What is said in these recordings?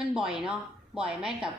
มันบ่อยเนาะบ่อยไหมกับ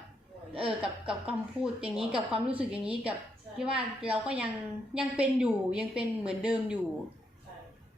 เออกับกับคำพูดอย่างนี้กับความรู้สึกอย่างนี้กับที่ว่าเราก็ยังยังเป็นอยู่ยังเป็นเหมือนเดิมอยู่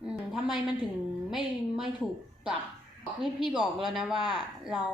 อืมทำไมมันถึงไม่ไม่ถูกปรับนี่พี่บอกแล้วนะว่าเรา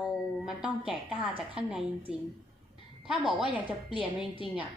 มันต้องแก่กล้าจากข้างในจริง ๆ ถ้าบอกว่าอยากจะเปลี่ยนมันจริงๆอะ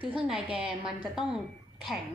คือข้างในแกมันจะต้องแข็ง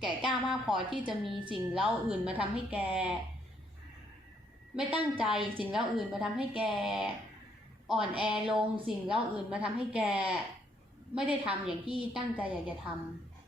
แก่กล้ามากพอที่จะมีสิ่งเล่าอื่นมาทำให้แก ไม่ตั้งใจสิ่งเล่าอื่นมาทำให้แก อ่อนแอลงสิ่งเล่าอื่นมาทำให้แก ไม่ได้ทำอย่างที่ตั้งใจอยากจะท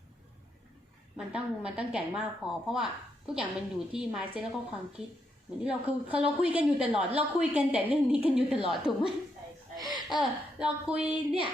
ำมันต้องมันต้องแก่งมากพอ เพราะว่าทุกอย่างมันอยู่ที่ mindset แล้วก็ความคิด เหมือนที่เราคือเราคุยกันอยู่ตลอด เราคุยกันแต่เรื่องนี้กันอยู่ตลอดถูกไหมใช่ใช่เออ เราคุยเนี่ย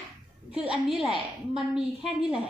คืออันนี้แหละ มันมีแค่นี้แหละ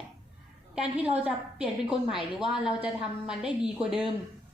การที่เราจะเปลี่ยนเป็นคนใหม่หรือว่าเราจะทำมันได้ดีกว่าเดิม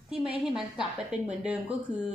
ที่ไม่ให้มันกลับไปเป็นเหมือนเดิมก็คือ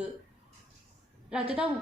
เราจะต้อง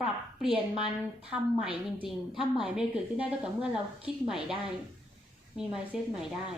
ปรับเปลี่ยนมันทำใหม่จริง ๆทำใหม่ไม่เกิดขึ้นได้ก็ต่เมื่อเราคิดใหม่ได้ มี mindset ใหม่ได้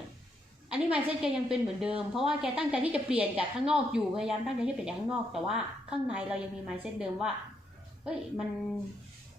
อันนี้ mindset แกยังเป็นเหมือนเดิม เพราะว่าแกตั้งใจที่จะเปลี่ยนจากข้างนอกอยู่พยายามตั้งใจที่จะเปลี่ยนจากข้างนอกแต่ว่าข้างในเรายังมี mindset เดิมว่าเฮ้ยมัน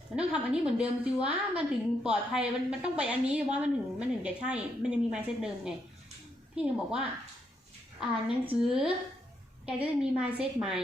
มันต้องทำอันนี้เหมือนเดิมสิวะมันถึงปลอดภัยมันมันต้องไปอันนี้ว่ามันถึงมันถึงจะใช่ มันยังมี mindset เดิมไงพี่ยังบอกว่า อ่านหนังสือแกจะมี mindset ใหม่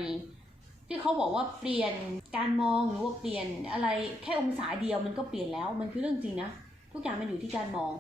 ที่เขาบอกว่าเปลี่ยนการมองหรือว่าเปลี่ยนอะไรแค่องศาเดียวมันก็เปลี่ยนแล้วมันคือเรื่องจริงนะทุกอย่างมันอยู่ที่การมอง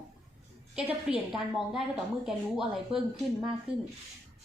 แกจะเปลี่ยนการมองได้ก็ต่อเมื่อแกรู้อะไรเพิ่มขึ้นมากขึ้น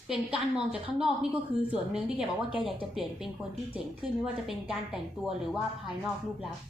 เปลี่ยนการมองจากข้างนอกนี่ก็คือส่วนหนึ่งที่แกบอกว่าแกอยากจะเปลี่ยนเป็นคนที่เจ๋งขึ้น ไม่ว่าจะเป็นการแต่งตัวหรือว่าภายนอกรูปลักษณ์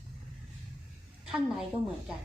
ข้างในก็เหมือนกัน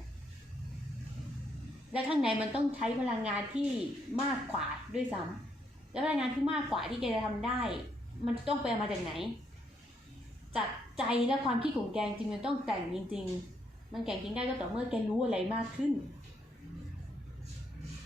และข้างในมันต้องใช้พลังงานที่มากกว่าด้วยซ้ำและพลังงานที่มากกว่าที่แกจะทำได้ มันต้องไปมาจากไหน จากใจและความคิดของแกจริงๆมันต้องแต่งจริง ๆ มันแก่งจริงได้ก็ต่อเมื่อแกรู้อะไรมากขึ้น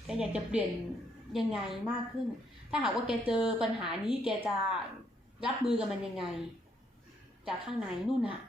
แกอยากจะเปลี่ยนยังไงมากขึ้น ถ้าหากว่าแกเจอปัญหานี้แกจะรับมือกับมันยังไง จากข้างในนู่นน่ะ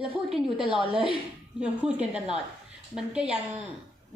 เราพูดกันอยู่ตลอดเลยเราพูดกันตลอด มันก็ยัง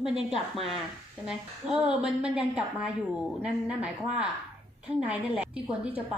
มันยังกลับมาใช่ไหมเออ มันมันยังกลับมาอยู่นั่นนั่นหมายความว่า ข้างในนั่นแหละ ที่ควรที่จะไป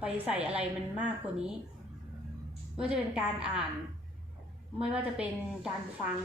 ไปใส่อะไรมันมากกว่านี้ไม่ว่าจะเป็นการอ่าน ไม่ว่าจะเป็นการฟัง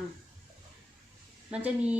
มันจะมี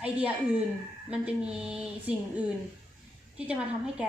ไอเดียอื่น มันจะมีสิ่งอื่น ที่จะมาทำให้แก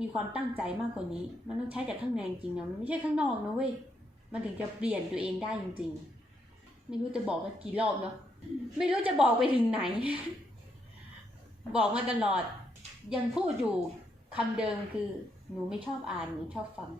มีความตั้งใจมากกว่านี้ มันต้องใช้จากข้างในจริงนะมันไม่ใช่ข้างนอกนะเว้ยมันถึงจะเปลี่ยนตัวเองได้จริง ๆ ไม่รู้จะบอกกันกี่รอบเนาะไม่รู้จะบอกไปถึงไหน บอกมาตลอด ยังพูดอยู่คำเดิมคือหนูไม่ชอบอ่านหนูชอบฟัง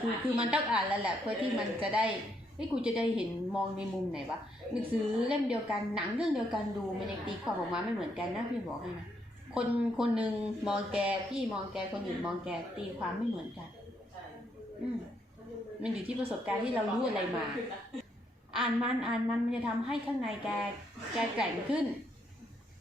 คือคือมันต้องอ่านแล้วแหละเพื่อที่มันจะได้เฮ้กูจะได้เห็นมองในมุมไหนวะหนังสือเล่มเดียวกันหนังเรื่องเดียวกันดูมันยังตีความออกมาไม่เหมือนกันนะพี่บอกให้นะคนคนหนึ่งมองแกพี่มองแกคนอื่นมองแกตีความไม่เหมือนกัน อืมมันอยู่ที่ประสบการณ์ที่เรารู้อะไรมา อ่านมันอ่านมันมันจะทำให้ข้างในแก แกแกร่งขึ้น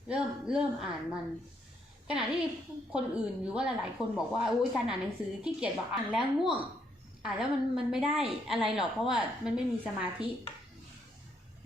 เริ่มเริ่มอ่านมัน ขณะที่คนอื่นหรือว่าหลาย ๆ คนบอกว่าโอ้ยการอ่านหนังสือขี้เกียจบอกอ่านแล้วง่วงอ่านแล้วมันมันไม่ได้อะไรหรอกเพราะว่ามันไม่มีสมาธิ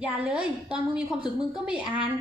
อย่าเลย ตอนมึงมีความสุขมึงก็ไม่อ่าน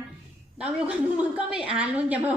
ตอนมีความสุขมึงก็ไม่อ่านมึงจะมา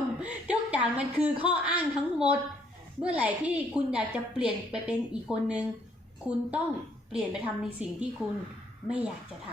ทุกอย่างมันคือข้ออ้างทั้งหมด เมื่อไหร่ที่คุณอยากจะเปลี่ยนไปเป็นอีกคนนึงคุณต้องเปลี่ยนไปทำในสิ่งที่คุณไม่อยากจะท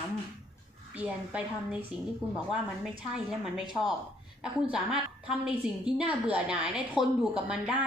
ำเปลี่ยนไปทำในสิ่งที่คุณบอกว่ามันไม่ใช่และมันไม่ชอบถ้าคุณสามารถ ทำในสิ่งที่น่าเบื่อหน่ายได้ทนอยู่กับมันได้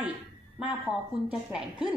มากพอคุณจะแกร่งขึ้น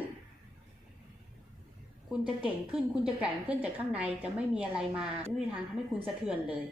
คุณจะเก่งขึ้น คุณจะแกร่งขึ้นจากข้างในจะไม่มีอะไรมาไม่มีทางทำให้คุณสะเทือนเลย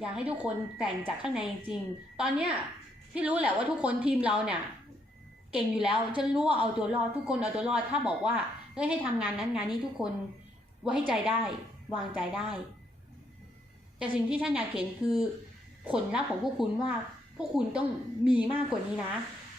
อยากให้ทุกคนแกร่งจากข้างในจริง ตอนเนี้ยที่รู้แหละว่าทุกคนทีมเราเนี่ย เก่งอยู่แล้วฉันรู้ว่าเอาตัวรอดทุกคนเอาตัวรอดถ้าบอกว่าเฮ้ยให้ทำงานนั้นงานนี้ทุกคนไว้ใจได้ วางใจได้ แต่สิ่งที่ฉันอยากเห็นคือ ผลลัพธ์ของพวกคุณว่า พวกคุณต้องมีมากกว่านี้นะ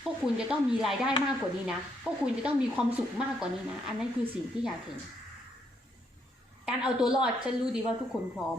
พวกคุณจะต้องมีรายได้มากกว่านี้นะ พวกคุณจะต้องมีความสุขมากกว่านี้นะ อันนั้นคือสิ่งที่อยากเห็น การเอาตัวรอดฉันรู้ดีว่าทุกคนพร้อม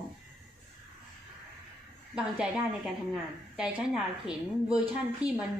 วางใจได้ในการทำงานแต่ฉันอยากเห็นเวอร์ชั่นที่มัน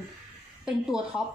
เป็นตัวท็อป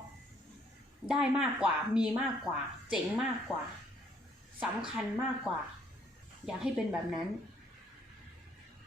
ได้มากกว่า มีมากกว่า เจ๋งมากกว่าสำคัญมากกว่า อยากให้เป็นแบบนั้น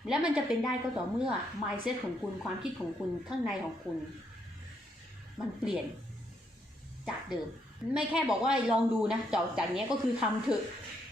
และมันจะเป็นได้ก็ต่อเมื่อ mindset ของคุณความคิดของคุณข้างในของคุณ มันเปลี่ยนจากเดิม ไม่แค่บอกว่าลองดูนะจากจากเนี้ยก็คือทำเถอะ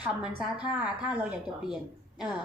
ทำมันซะถ้าถ้าเราอยากจะเปลี่ยน เออ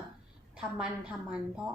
ทำมันทำมัน เพราะ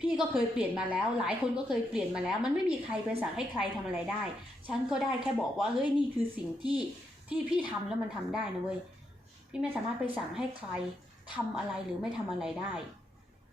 พี่ก็เคยเปลี่ยนมาแล้ว หลายคนก็เคยเปลี่ยนมาแล้ว มันไม่มีใครไปสั่งให้ใครทำอะไรได้ ฉันก็ได้แค่บอกว่าเฮ้ยนี่คือสิ่งที่ที่พี่ทำแล้วมันทำได้นะเว้ยพี่ไม่สามารถไปสั่งให้ใครทำอะไรหรือไม่ทำอะไรได้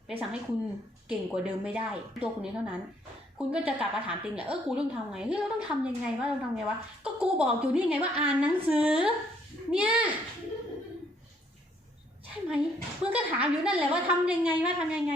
ไปสั่งให้คุณเก่งกว่าเดิมไม่ได้ ตัวคุณนี้เท่านั้น คุณก็จะกลับมาถามตัวเองแหละเออกูต้องทำไงเฮ้ยเราต้องทำยังไงวะเราทำไงวะก็กูบอกอยู่นี่ไงว่าอ่านหนังสือ เนี่ยใช่ไหมมึงก็ถามอยู่นั่นแหละว่าทำยังไงว่าทำยังไง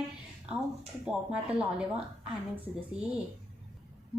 เอากูบอกมาตลอดเลยว่าอ่านหนังสือสิ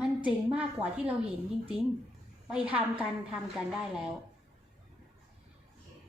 มันเจ๋งมากกว่าที่เราเห็นจริง ๆ ไปทำกันทำกันได้แล้ว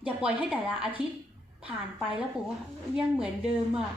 อย่าปล่อยให้แต่ละอาทิตย์ผ่านไปแล้วปูว่ายังเหมือนเดิมอะ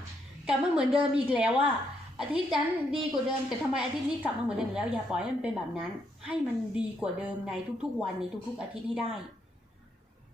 กลับมาเหมือนเดิมอีกแล้วอะอาทิตย์นั้นดีกว่าเดิมแต่ทำไมอาทิตย์นี้กลับมาเหมือนเดิมแล้วอย่าปล่อยให้มันเป็นแบบนั้น ให้มันดีกว่าเดิมในทุกๆ วันในทุก ๆ อาทิตย์ให้ได้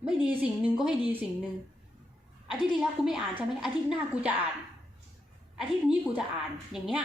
ไม่ดีสิ่งหนึ่งก็ให้ดีสิ่งหนึ่งอาทิตย์ที่แล้วกูไม่อ่านใช่ไหมอาทิตย์หน้ากูจะอ่าน อาทิตย์นี้กูจะอ่านอย่างเงี้ย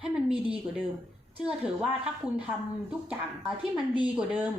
ให้มันมีดีกว่าเดิม เชื่อเถอะว่าถ้าคุณทำทุกอย่างที่มันดีกว่าเดิม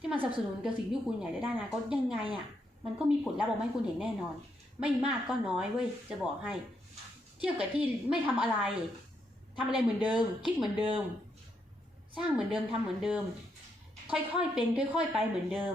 ที่มันสนับสนุนกับสิ่งที่คุณอยากจะได้นะก็ยังไงอะมันก็มีผลลัพธ์ออกมาให้คุณเห็นแน่นอน ไม่มากก็น้อยเว้ยจะบอกให้ เทียบกับที่ไม่ทำอะไรทำอะไรเหมือนเดิม คิดเหมือนเดิม สร้างเหมือนเดิมทำเหมือนเดิม ค่อยๆเป็น ค่อย ๆ ไปเหมือนเดิม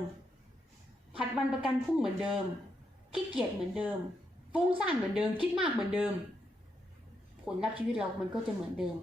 ผัดวันประกันพรุ่งเหมือนเดิมขี้เกียจเหมือนเดิมฟุ้งซ่านเหมือนเดิม คิดมากเหมือนเดิม ผลลัพธ์ชีวิตเรามันก็จะเหมือนเดิม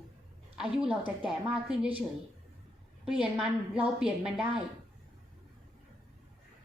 อายุเราจะแก่มากขึ้นเฉยๆเปลี่ยนมันเราเปลี่ยนมันได้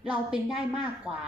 เราเป็นได้มากกว่า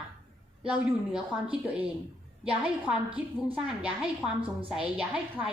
เราอยู่เหนือความคิดตัวเอง อย่าให้ความคิดฟุ้งซ่านอย่าให้ความสงสัย อย่าให้ใคร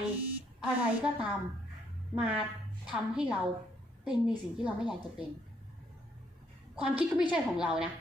อะไรก็ตามมาทำให้เราเป็นในสิ่งที่เราไม่อยากจะเป็น ความคิดก็ไม่ใช่ของเรานะ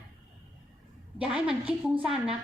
อย่าให้มันคิดฟุ้งซ่านนะ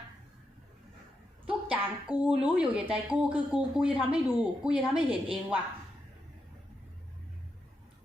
ทุกอย่างกูรู้อยู่ในใจกูคือกูกูจะทำให้ดู กูจะทำให้เห็นเองว่ะ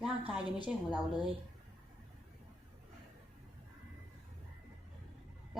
ร่างกายยังไม่ใช่ของเราเลย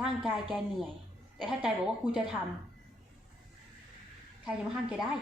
ร่างกายแกเหนื่อย แต่ถ้าใจบอกว่ากูจะทำ ใครจะมาห้ามแกได้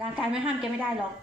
ร่างกายไม่ห้ามแกไม่ได้หรอก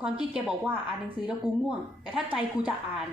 ความคิดแกบอกว่าอ่านหนังสือแล้วกูง่วง แต่ถ้าใจกูจะอ่าน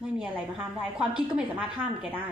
ไม่มีอะไรมาห้ามได้ ความคิดก็ไม่สามารถห้ามแกได้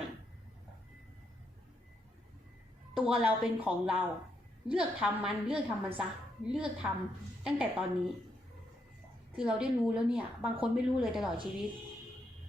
ตัวเราเป็นของเรา เลือกทำมัน เลือกทำมันซะ เลือกทำตั้งแต่ตอนนี้ คือเราได้รู้แล้วเนี่ย บางคนไม่รู้เลยตลอดชีวิต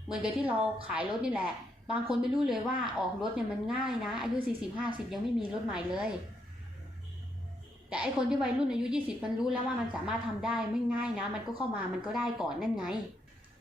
เหมือนกับที่เราขายรถนี่แหละ บางคนไม่รู้เลยว่าออกรถเนี่ยมันง่ายนะ อายุสี่สิบห้าสิบยังไม่มีรถใหม่เลย แต่ไอคนที่วัยรุ่นอายุยี่สิบมันรู้แล้วว่ามันสามารถทำได้ไม่ง่ายนะ มันก็เข้ามามันก็ได้ก่อนนั่นไง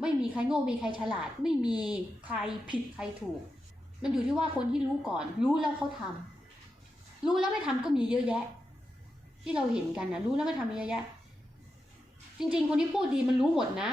ไม่มีใครโง่มีใครฉลาด ไม่มีใครผิดใครถูก มันอยู่ที่ว่าคนที่รู้ก่อน รู้แล้วเขาทำรู้แล้วไม่ทำก็มีเยอะแยะ ที่เราเห็นกันนะรู้แล้วไม่ทำมีเยอะแยะ จริง ๆ คนที่พูดดีมันรู้หมดนะ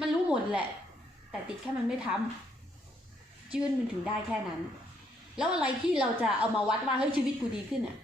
มันรู้หมดแหละ แต่ติดแค่มันไม่ทำชีวิตมันถึงได้แค่นั้น แล้วอะไรที่เราจะเอามาวัดว่าเฮ้ยชีวิตกูดีขึ้นอะ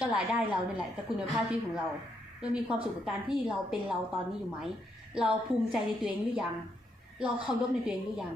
ก็รายได้เราเนี่ยแหละแต่คุณภาพชีวิตของเราเรามีความสุขกับการที่เราเป็นเราตอนนี้อยู่ไหม เราภูมิใจในตัวเองหรือยัง เราเคารพในตัวเองหรือยัง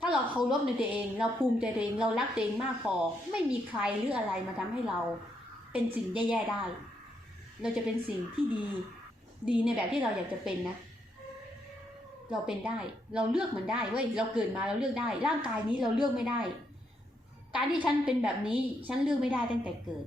ถ้าเราเคารพในตัวเอง เราภูมิใจตัวเองเรารักตัวเองมากพอไม่มีใครหรืออะไรมาทำให้เราเป็นสิ่งแย่ๆได้ เราจะเป็นสิ่งที่ดี ดีในแบบที่เราอยากจะเป็นนะ เราเป็นได้ เราเลือกมันได้เว้ยเราเกิดมาเราเลือกได้ ร่างกายนี้เราเลือกไม่ได้ การที่ฉันเป็นแบบนี้ฉันเลือกไม่ได้ตั้งแต่เกิด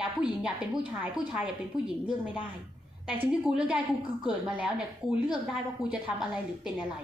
จากผู้หญิงอยากเป็นผู้ชาย ผู้ชายอยากเป็นผู้หญิงเลือกไม่ได้ แต่สิ่งที่กูเลือกได้กูคือเกิดมาแล้วเนี่ยกูเลือกได้ว่ากูจะทำอะไรหรือเป็นอะไร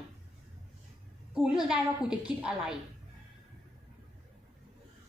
กูเลือกได้ว่ากูจะคิดอะไร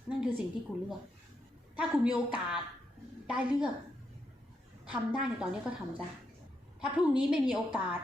นั่นคือสิ่งที่กูเลือก ถ้าคุณมีโอกาสได้เลือกทำได้ในตอนนี้ก็ทำซะถ้าพรุ่งนี้ไม่มีโอกาส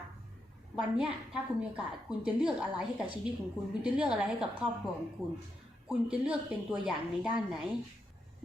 วันเนี้ยถ้าคุณมีโอกาสคุณจะเลือกอะไรให้กับชีวิตของคุณ คุณจะเลือกอะไรให้กับครอบครัวของคุณ คุณจะเลือกเป็นตัวอย่างในด้านไหน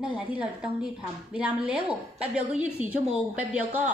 นั่นแหละที่เราจะต้องรีบทำเวลามันเร็วแป๊บเดียวก็ยี่สิบสี่ชั่วโมงแป๊บเดียวก็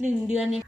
หนึ่งเดือนเอง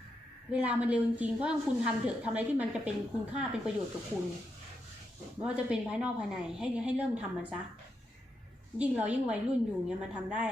เวลามันเร็วจริงๆเพราะว่าคุณทำเถอะทำอะไรที่มันจะเป็นคุณค่าเป็นประโยชน์กับคุณไม่ว่าจะเป็นภายนอกภายในให้ให้เริ่มทำมันซะยิ่งเรายิ่งวัยรุ่นอยู่เนี่ยมันทำได้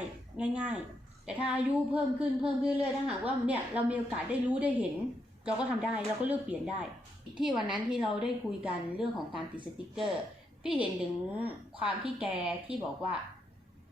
ง่าย ๆ แต่ถ้าอายุเพิ่มขึ้นเพิ่มขึ้นเรื่อยๆถ้าหากว่าเนี่ยเรามีโอกาสได้รู้ได้เห็น เราก็ทำได้เราก็เลือกเปลี่ยนได้ ที่วันนั้นที่เราได้คุยกันเรื่องของการติดสติกเกอร์ พี่เห็นถึงความที่แกที่บอกว่า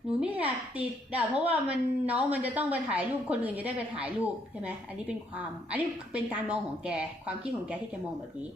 หนูไม่อยากติดอะเพราะว่ามันน้องมันจะต้องไปถ่ายรูปคนอื่นจะได้ไปถ่ายรูปใช่ไหมอันนี้เป็นความ อันนี้เป็นการมองของแก ความคิดของแกที่แกมองแบบนี้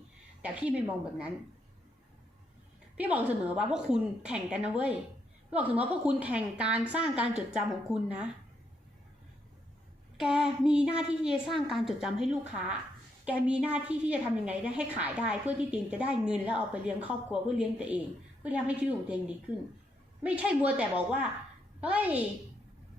แต่พี่ไม่มองแบบนั้น พี่บอกเสมอว่าพวกคุณแข่งกันนะเว้ยพี่บอกเสมอว่าพวกคุณแข่งการสร้างการจดจำของคุณนะ แกมีหน้าที่ที่จะสร้างการจดจำให้ลูกค้า แกมีหน้าที่ที่จะทำยังไงได้ให้ขายได้ เพื่อที่ตัวเองจะได้เงินแล้วเอาไปเลี้ยงครอบครัวเพื่อเลี้ยงตัวเอง เพื่อทำให้ชีวิตของตัวเองดีขึ้น ไม่ใช่บัวแต่บอกว่าเฮ้ย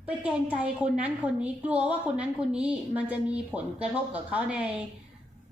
ไปแกงใจคนนั้นคนนี้กลัวว่าคนนั้นคนนี้มันจะมีผลกระทบกับเขาใน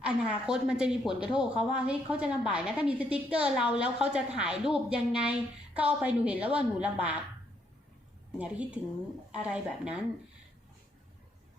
อนาคตมันจะมีผลกระทบกับเขาว่าเฮ้ยเขาจะลำบากนะถ้ามีสติกเกอร์เราแล้วเขาจะถ่ายรูปยังไงก็เอาไปหนูเห็นแล้วว่าหนูลำบากอย่าไปคิดถึงอะไรแบบนั้น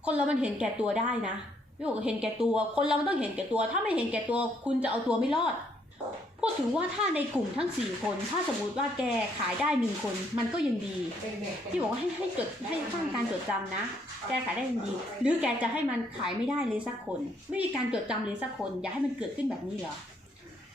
คนเรามันเห็นแก่ตัวได้นะพี่บอกเห็นแก่ตัว คนเรามันต้องเห็นแก่ตัว ถ้าไม่เห็นแก่ตัว คุณจะเอาตัวไม่รอด พูดถึงว่าถ้าในกลุ่มทั้งสี่คน ถ้าสมมติว่าแกขายได้หนึ่งคน มันก็ยังดีที่บอกว่าให้ให้จดให้สร้างการจดจำนะ แกขายได้ยังดี หรือแกจะให้มันขายไม่ได้เลยสักคน ไม่มีการจดจำเลยสักคน อย่าให้มันเกิดขึ้นแบบนี้เหรอ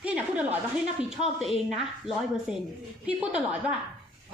พี่เนี่ยพูดตลอดว่าให้รับผิดชอบตัวเองนะร้อยเปอร์เซ็นพี่พูดตลอดว่า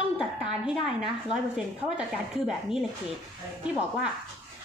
ต้องจัดการให้ได้นะร้อยเปอร์เซ็นเขาว่าจัดการคือแบบนี้เลยเกดพี่บอกว่า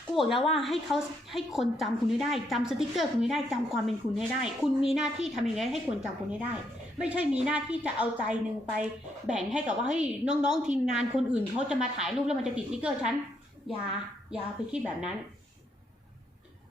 กูบอกแล้วว่าให้เขาให้คนจำคุณให้ได้จำสติกเกอร์คุณให้ได้จำความเป็นคุณให้ได้ คุณมีหน้าที่ทำยังไงให้คนจำคุณให้ได้ ไม่ใช่มีหน้าที่จะเอาใจหนึ่งไปแบ่งให้กับว่าเฮ้ยน้องๆทีมงานคนอื่นเขาจะมาถ่ายรูปแล้วมันจะติดสติกเกอร์ฉันอย่าอย่าไปคิดแบบนั้น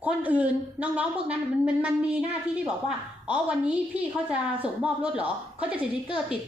คนอื่นน้องๆพวกนั้นมันมันมันมีหน้าที่ที่บอกว่าอ๋อวันนี้พี่เขาจะส่งมอบรถเหรอเขาจะติดสติกเกอร์ติด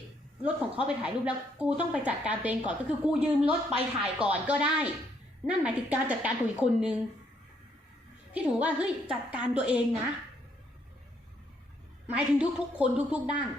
รถของเขาไปถ่ายรูปแล้วกูต้องไปจัดการตัวเองก่อนก็คือกูยืมรถไปถ่ายก่อนก็ได้ นั่นหมายถึงการจัดการตัวอีกคนนึงพี่ถือว่าเฮ้ยจัดการตัวเองนะ หมายถึงทุกๆ คนทุก ๆ ด้าน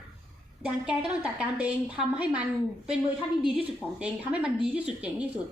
อย่างแกก็ต้องจัดการตัวเองทำให้มันเป็นเวอร์ชันที่ดีที่สุดของตัวเองทำให้มันดีที่สุดเจ๋งที่สุด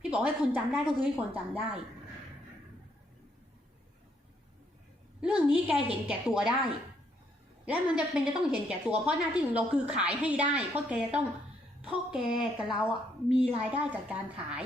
พี่บอกให้คนจำได้ก็คือให้คนจำได้ เรื่องนี้แกเห็นแก่ตัวได้ และมันจะเป็นจะต้องเห็นแก่ตัว เพราะหน้าที่ของเราคือขายให้ได้ เพราะแกจะต้องเพราะแกกับเราอะมีรายได้จากการขาย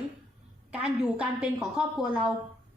การอยู่การเป็นของครอบครัวเรา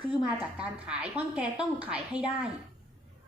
คือมาจากการขายเพราะแกต้องขายให้ได้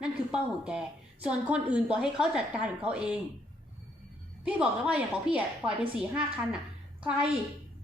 นั่นคือเป้าของแก ส่วนคนอื่นปล่อยให้เขาจัดการของเขาเอง พี่บอกแล้วว่าอย่างของพี่อะปล่อยไปสี่ห้าคันอะ ใคร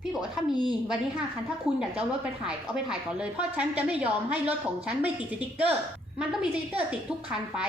พี่บอกว่าถ้ามีวันนี้ห้าคันถ้าคุณอยากจะรถไปถ่ายเอาไปถ่ายก่อนเลยเพราะฉันจะไม่ยอมให้รถของฉันไม่ติดสติกเกอร์ มันต้องมีสติกเกอร์ติดทุกคันไป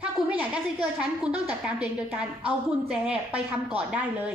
ถ้าคุณไม่อยากได้สติกเกอร์ฉันคุณต้องจัดการตัวเองโดยการเอากุญแจไปทำก่อนได้เลย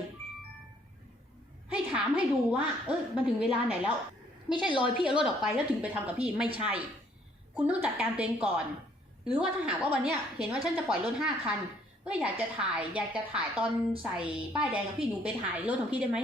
ให้ถามให้ดูว่า เอ้ยมันถึงเวลาไหนแล้ว ไม่ใช่ลอยพี่เอารถออกไปแล้วถึงไปทำกับพี่ไม่ใช่ คุณต้องจัดการตัวเองก่อน หรือว่าถ้าหากว่าวันเนี้ยเห็นว่าฉันจะปล่อยรถห้าคันเอ้ยอยากจะถ่ายอยากจะถ่ายตอนใส่ป้ายแดงกับพี่หนูไปถ่ายรถของพี่ได้ไหม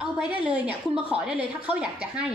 เอาไปได้เลยเนี่ยคุณมาขอได้เลยถ้าเขาอยากจะให้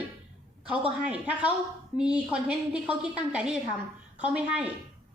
เขาก็ให้ ถ้าเขามีคอนเทนต์ที่เขาคิดตั้งใจที่จะทำเขาไม่ให้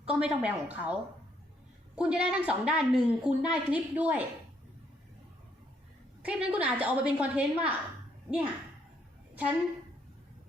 ก็ไม่ต้องแบงของเขา คุณจะได้ทั้งสองด้านหนึ่งคุณได้คลิปด้วย ลิปนั้นคุณอาจจะเอามาเป็นคอนเทนต์ว่า เนี่ย ฉัน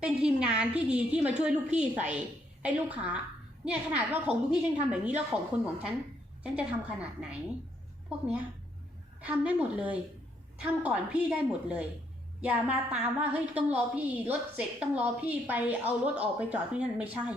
เป็นทีมงานที่ดีที่มาช่วยลูกพี่ใส่ให้ลูกค้า เนี่ยขนาดว่าของลูกพี่ฉันทำแบบนี้แล้วของคนของฉัน ฉันจะทำขนาดไหน พวกเนี้ยทำได้หมดเลยทำก่อนพี่ได้หมดเลย อย่ามาตามว่าเฮ้ยต้องรอพี่รถเสร็จต้องรอพี่ไปเอารถออกไปจอดที่นั่นไม่ใช่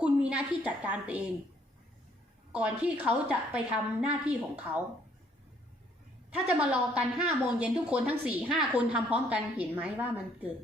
คุณมีหน้าที่จัดการตัวเอง ก่อนที่เขาจะไปทำหน้าที่ของเขา ถ้าจะมารอกันห้าโมงเย็นทุกคนทั้งสี่ห้าคนทำพร้อมกันเห็นไหมว่ามันเกิด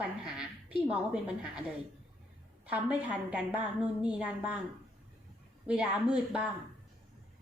ปัญหา พี่มองว่าเป็นปัญหาเลยทำไม่ทันกันบ้างนู่นนี่นั่นบ้าง เวลามืดบ้าง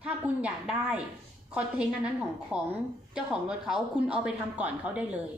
ถ้าคุณอยากได้คอนเทนต์นั้นของของเจ้าของรถเขาคุณเอาไปทำก่อนเขาได้เลย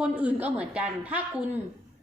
คนอื่นก็เหมือนกัน ถ้าคุณ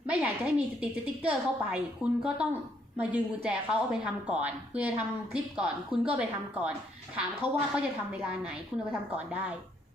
ไม่อยากจะให้มีติดสติ๊กเกอร์เข้าไป คุณก็ต้อง มายืมกุญแจเขาเอาไปทำก่อน คุณจะทำคลิปก่อน คุณก็ไปทำก่อน ถามเขาว่าเขาจะทำเวลาไหน คุณเอาไปทำก่อนได้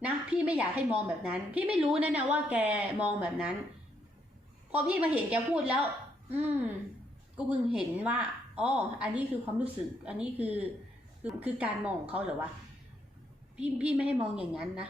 นะพี่ไม่อยากให้มองแบบนั้น พี่ไม่รู้นะนะว่าแกมองแบบนั้น พอพี่มาเห็นแกพูดแล้ว อืมก็เพิ่งเห็นว่าอ๋ออันนี้คือความรู้สึก อันนี้คือคือคือการมองของเขาเหรอวะพี่พี่ไม่ให้มองอย่างนั้นนะ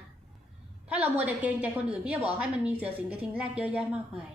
ถ้าเรามัวแต่เกรงใจคนอื่นพี่จะบอกให้มันมีเสือสิงกระทิงแรกเยอะแยะมากมาย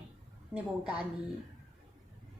ในวงการนี้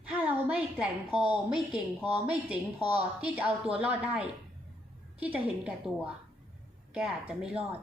ถ้าเราไม่แกร่งพอไม่เก่งพอไม่เจ๋งพอที่จะเอาตัวรอดได้ ที่จะเห็นแก่ตัว แกอาจจะไม่รอด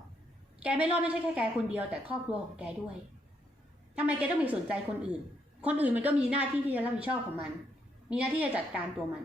แกไม่รอดไม่ใช่แค่แกคนเดียวแต่ครอบครัวของแกด้วยทำไมแกต้องมีสนใจคนอื่น คนอื่นมันก็มีหน้าที่ที่จะรับผิดชอบของมัน มีหน้าที่จะจัดการตัวมัน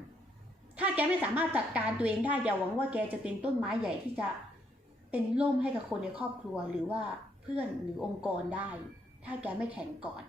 ถ้าแกไม่สามารถจัดการตัวเองได้อย่าหวังว่าแกจะเป็นต้นไม้ใหญ่ที่จะเป็นร่มให้กับคนในครอบครัวหรือว่าเพื่อนหรือองค์กรได้ ถ้าแกไม่แข็งก่อน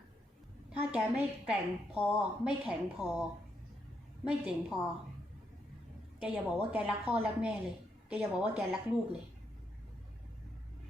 ถ้าแกไม่แกร่งพอ ไม่แข็งพอ ไม่เจ๋งพอ แกอย่าบอกว่าแกรักพ่อรักแม่เลย แกอย่าบอกว่าแกรักลูกเลย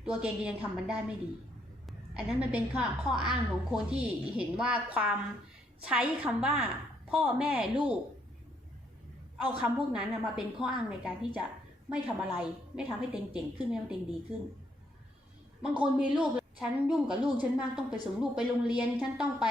ตัวแกยังทำมันได้ไม่ดี อันนั้นมันเป็นข้อข้ออ้างของคนที่เห็นว่าความใช้คำว่าพ่อแม่ลูก เอาคำพวกนั้นมาเป็นข้ออ้างในการที่จะไม่ทำอะไร ไม่ทำให้เต็งเจ๋งขึ้นไม่ทำให้เต็งดีขึ้น บางคนมีลูก ฉันยุ่งกับลูกฉันมากต้องไปส่งลูกไปโรงเรียน ฉันต้องไป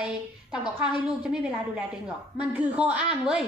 ทำกับข้าวให้ลูกฉันไม่เวลาดูแลตัวเองหรอก มันคือข้ออ้างเว้ย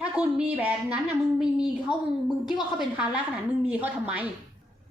ถ้าคุณมีแบบนั้นนะมึงไม่มีเขามึงคิดว่าเขาเป็นภาระขนาดมึงมีเขาทำไม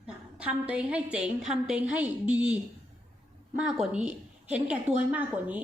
นะทำตัวเองให้เจ๋งทำตัวเองให้ดี มากกว่านี้ เห็นแก่ตัวให้มากกว่านี้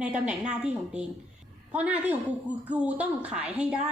ในตำแหน่งหน้าที่ของตัวเองเพราะหน้าที่ของกูคือกูต้องขายให้ได้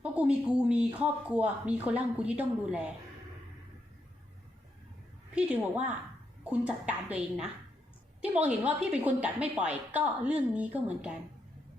เพราะกูมีกูมีครอบครัว มีคนรักของกูที่ต้องดูแล พี่ถึงบอกว่าคุณจัดการตัวเองนะ ที่มองเห็นว่าพี่เป็นคนกัดไม่ปล่อย ก็เรื่องนี้ก็เหมือนกัน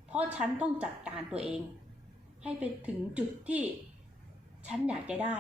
เพราะฉันต้องจัดการตัวเอง ให้ไปถึงจุดที่ฉันอยากจะได้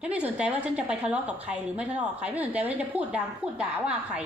ฉันไม่สนใจว่าฉันจะไปทะเลาะกับใครหรือไม่ทะเลาะกับใครไม่สนใจว่าฉันจะพูดดังพูดด่าว่าใคร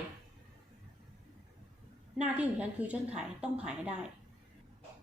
หน้าที่ของฉันคือฉันขายต้องขายให้ได้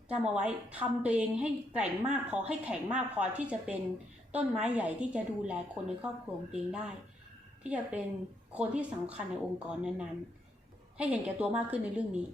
จำเอาไว้ทำตัวเองให้แกร่งมากพอให้แข็งมากพอที่จะเป็น ต้นไม้ใหญ่ที่จะดูแลคนในครอบครัวของตัวเองได้ ที่จะเป็นคนที่สำคัญในองค์กรนั้นๆ ให้เห็นแก่ตัวมากขึ้นในเรื่องนี้